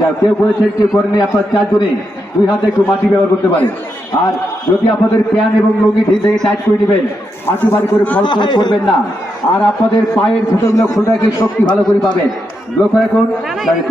যা কেউ করেছেন কেউ করেনি আপনার চারজনে দুই হাতে একটু মাটি ব্যবহার করতে পারেন আর যদি আপনাদের প্যান এবং লুঙ্গি ঢিল থেকে টাইট করে নেবেন হাঁটু বাড়ি করে ফল করবেন না। আর আপনাদের পায়ের ছোটগুলো খুলে রাখি শক্তি ভালো করে পাবেন। লক্ষ্য রাখুন গাড়ির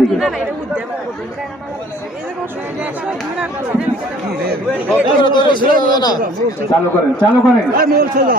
চালু করেন চালু করেন।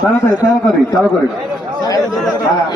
তাড়াতাড়ি চালু করেন। হ্যাঁ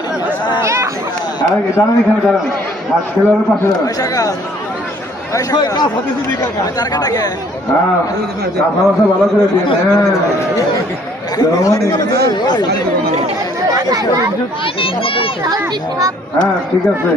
হ্যাঁ, দাঁড়ান এখানে দাঁড়ান। আর খেলোয়াড়ের পাশে দাঁড়ান হ্যাঁ ভালো করে দিন। হ্যাঁ হ্যাঁ ঠিক আছে।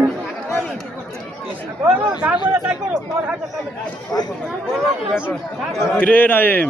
কিরে নাইম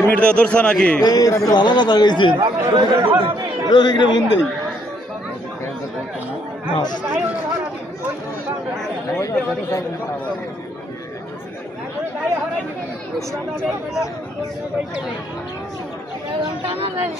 ইমির দা ধরছ নাকি? ভালো কথা কইছে দেই।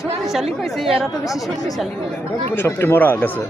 শক্তিশালী কইছে এরা তো বেশি শক্তিশালী না সবটি মরা গেছে।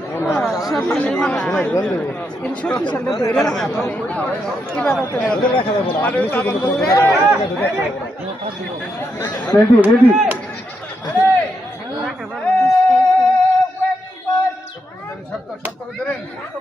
এবার তো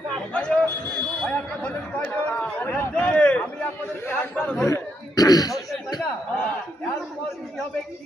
রেডি রেডি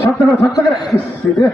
শক্ত করে শক্ত করে ইস, রে।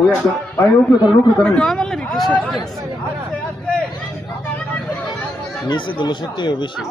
ওই একদম আই উপরে ধরেন উপরে ধরেন নর্মালের একটু শক্তি আছে। নিচে দল শক্তি বেশি।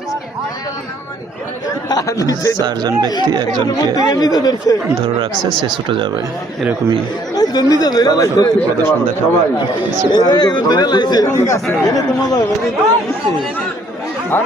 চারজন ব্যক্তি একজনকে ধরে রাখছে সে ছুটে যাবে। এরকমই প্রদর্শন দেখাবে। হ্যাঁ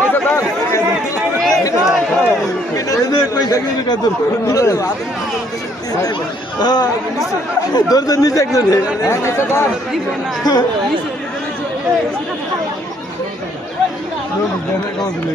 ধরতে নিচে একজন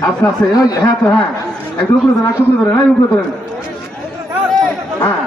আস্তে ওই হ্যাঁ তো হ্যাঁ একটু উপরে ধরেন একটু উপরে ধরেন হ্যাঁ উপরে ধরেন হ্যাঁ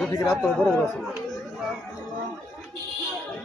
রফিকের আত্ম বড় বড় আছে